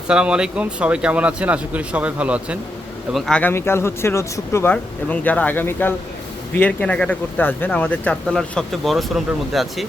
আসসালামু আলাইকুম, সবাই কেমন আছেন? আশা করি সবাই ভালো আছেন। এবং আগামীকাল হচ্ছে রোজ শুক্রবার এবং যারা আগামীকাল বিয়ের কেনাকাটা করতে আসবেন, আমাদের চারতলার সবচেয়ে বড় শোরুমটার মধ্যে আছি।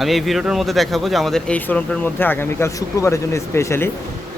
আমি এই ভিডিওটার মধ্যে দেখাবো যে আমাদের এই শোরুমটার মধ্যে আগামীকাল শুক্রবারের জন্য স্পেশালি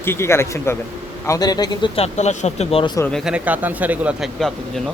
কী কী কালেকশন পাবেন। আমাদের এটা কিন্তু চারতলার সবচেয়ে বড় শোরুম। এখানে কাতান শাড়িগুলো থাকবে আপনাদের জন্য।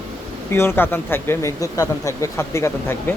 পিওর কাতান থাকবে মেঘদূত কাতান থাকবে খাদ্যি কাতান থাকবে।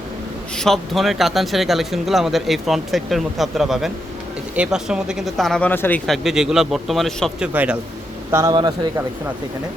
সব ধরনের কাতান শাড়ি কালেকশনগুলো আমাদের এই ফ্রন্ট সাইডটার মধ্যে আপনারা পাবেন। এই পাঁচটার মধ্যে কিন্তু তানাবানা শাড়ি থাকবে, যেগুলো বর্তমানে সবচেয়ে ভাইরাল তানাবানা শাড়ি কালেকশন আছে এখানে।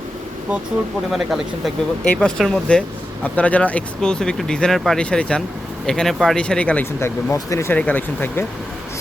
প্রচুর পরিমাণে কালেকশন থাকবে এবং এই পাঁচটার মধ্যে আপনারা যারা এক্সক্লুসিভ একটু ডিজাইনের পার্টি শাড়ি চান, এখানে পার্টি শাড়ি কালেকশন থাকবে মস্তিনি শাড়ি কালেকশন থাকবে।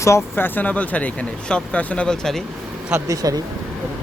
সব ফ্যাশনেবল শাড়ি এখানে, সব ফ্যাশনেবল শাড়ি, খাদ্যি শাড়ি।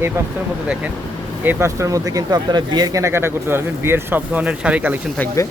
এই পাঁচটার মধ্যে দেখেন, এই পাঁচটার মধ্যে কিন্তু আপনারা বিয়ের কেনাকাটা করতে পারবেন, বিয়ের সব ধরনের শাড়ি কালেকশন থাকবে।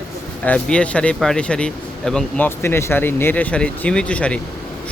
বিয়ের শাড়ি পার্টি শাড়ি এবং মস্তিনের শাড়ি, নেটের শাড়ি চিমিচু শাড়ি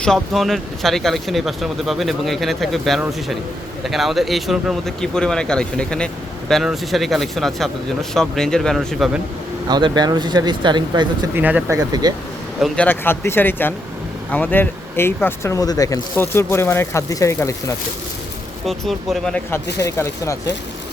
সব ধরনের শাড়ি কালেকশন এই পাঁচটার মধ্যে পাবেন এবং এখানে থাকবে বেনারসি শাড়ি। দেখেন আমাদের এই শোরুমটার মধ্যে কী পরিমাণে কালেকশন এখানে বেনারসি শাড়ি কালেকশন আছে আপনাদের জন্য, সব রেঞ্জের বেনারসি পাবেন। আমাদের বেনারসি শাড়ির স্টার্টিং প্রাইস হচ্ছে তিন হাজার টাকা থেকে এবং যারা খাদ্যি শাড়ি চান, আমাদের এই পাঁচটার মধ্যে দেখেন প্রচুর পরিমাণে খাদ্যি শাড়ি কালেকশন আছে। প্রচুর পরিমাণে খাদ্য শাড়ি কালেকশন আছে।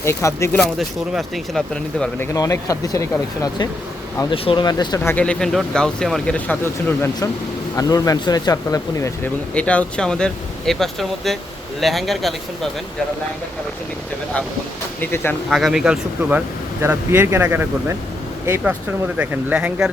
এই খাদ্যগুলো আমাদের শোরুমে ইনশাল্লাহ আপনারা নিতে পারবেন। এখানে অনেক খাদ্য শাড়ি কালেকশন আছে। আমাদের শোরুম অ্যাড্রেসটা ঢাকা এলিফেন্ট রোড গাউসিয়া মার্কেটের সাথে হচ্ছে নূর ম্যানশন আর নূর ম্যানশনের চারতলা পূর্ণিমাসের এবং এটা হচ্ছে আমাদের এই পাঁচটার মধ্যে লেহেঙ্গার কালেকশন পাবেন। যারা লেহেঙ্গার কালেকশন নিতে চাবেন আগ- নিতে চান আগামীকাল শুক্রবার, যারা বিয়ের কেনাকাটা করবেন, এই পাঁচটার মধ্যে দেখেন লেহেঙ্গার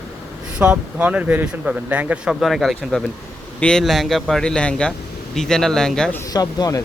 সব ধরনের ভেরিয়েশন পাবেন। লেহেঙ্গার সব ধরনের কালেকশন পাবেন। বিয়ের লেহেঙ্গা পার্টি লেহেঙ্গা ডিজাইনার লেহেঙ্গা, সব ধরনের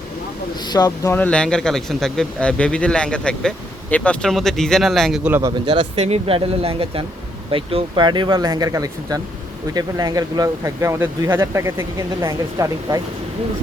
সব ধরনের লেহেঙ্গার কালেকশন থাকবে বেবিদের লেহেঙ্গা থাকবে। এই পাঁচটার মধ্যে ডিজাইনার লেহেঙ্গাগুলো পাবেন। যারা সেমি ব্রাইডালের লেহেঙ্গা চান বা একটু পার্টি বা লেহেঙ্গার কালেকশন চান ওই টাইপের লেহেঙ্গারগুলো থাকবে। আমাদের দুই হাজার টাকা থেকে কিন্তু লেহেঙ্গার স্টার্টিং প্রাইস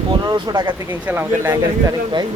পনেরোশো টাকা থেকে ইনশাল্লাহ আমাদের লেহেঙ্গার স্টার্টিং প্রাইস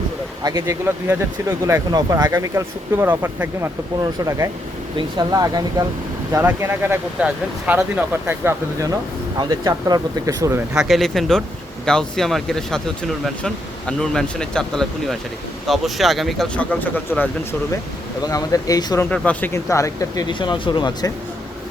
আগে যেগুলো দুই হাজার ছিল ওইগুলো এখন অফার আগামীকাল শুক্রবার অফার থাকবে মাত্র পনেরোশো টাকায়। তো ইনশাল্লাহ আগামীকাল যারা কেনাকাটা করতে আসবেন সারাদিন অফার থাকবে আপনাদের জন্য আমাদের চারতলার প্রত্যেকটা শোরুমে ঢাকা এলিফেন্ট রোড গাউসিয়া মার্কেটের সাথে হচ্ছে নূর ম্যানশন আর নূর ম্যানশনের চারতলা শাড়ি। তো অবশ্যই আগামীকাল সকাল সকাল চলে আসবেন শোরুমে এবং আমাদের এই শোরুমটার পাশে কিন্তু আরেকটা ট্রেডিশনাল শোরুম আছে।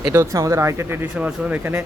এটা হচ্ছে আমাদের আরেকটা ট্রেডিশনাল শোরুম এখানে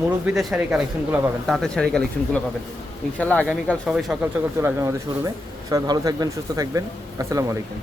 মুরব্বীদের শাড়ি কালেকশনগুলো পাবেন, তাঁতের শাড়ি কালেকশনগুলো পাবেন। ইনশাল্লাহ আগামীকাল সবাই সকাল সকাল চলে আসবেন আমাদের শোরুমে সবাই ভালো থাকবেন, সুস্থ থাকবেন। আসসালামু আলাইকুম।